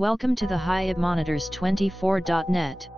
Welcome to the Hyip Monitors 24.net.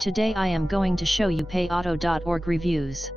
Today I am going to show you payauto.org reviews.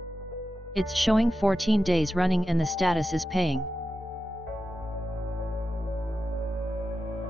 It's showing 14 days running and the status is paying.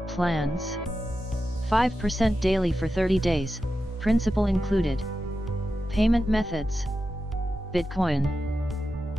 Plans 5% daily for 30 days, principal included. Payment methods Bitcoin.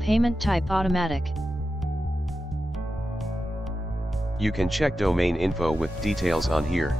Payment type automatic. You can check domain info with details on here.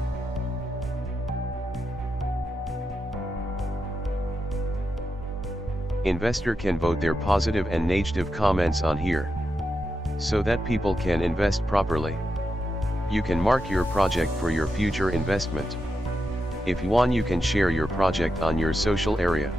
Investor can vote their positive and negative comments on here. So that people can invest properly. You can mark your project for your future investment. If you want you can share your project on your social area.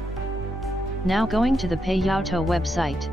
Now going to the Payauto website.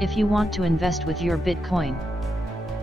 If you want to invest with your Bitcoin,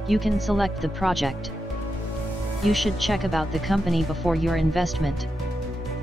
you can select the project. You should check about the company before your investment.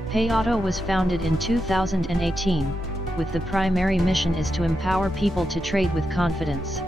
Payauto was founded in 2018, with the primary mission is to empower people to trade with confidence.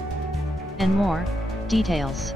And more, details.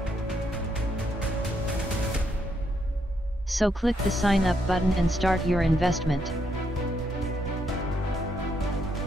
So click the sign up button and start your investment.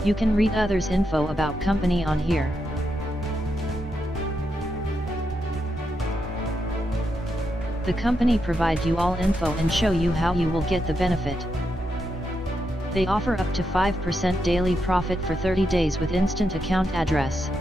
You can read others info about company on here. The company provide you all info and show you how you will get the benefit. They offer up to 5% daily profit for 30 days with instant account address.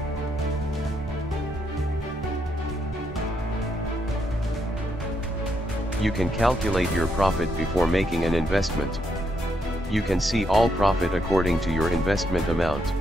You can calculate your profit before making an investment. You can see all profit according to your investment amount.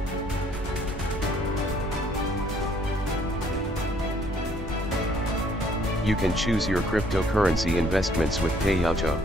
You can choose your cryptocurrency investments with Payauto.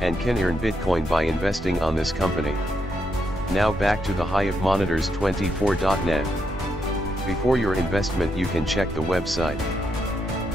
And can earn Bitcoin by investing on this company. Now back to the Hyip Monitors 24.net. Before your investment you can check the website.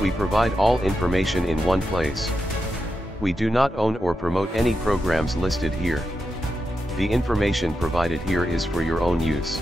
We provide all information in one place. We do not own or promote any programs listed here. The information provided here is for your own use.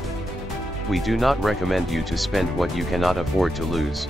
We do not recommend you to spend what you cannot afford to lose.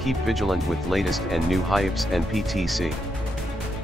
Keep vigilant with latest and new HYIPs and PTC.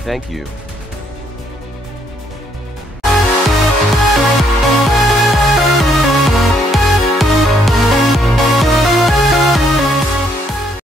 Thank you.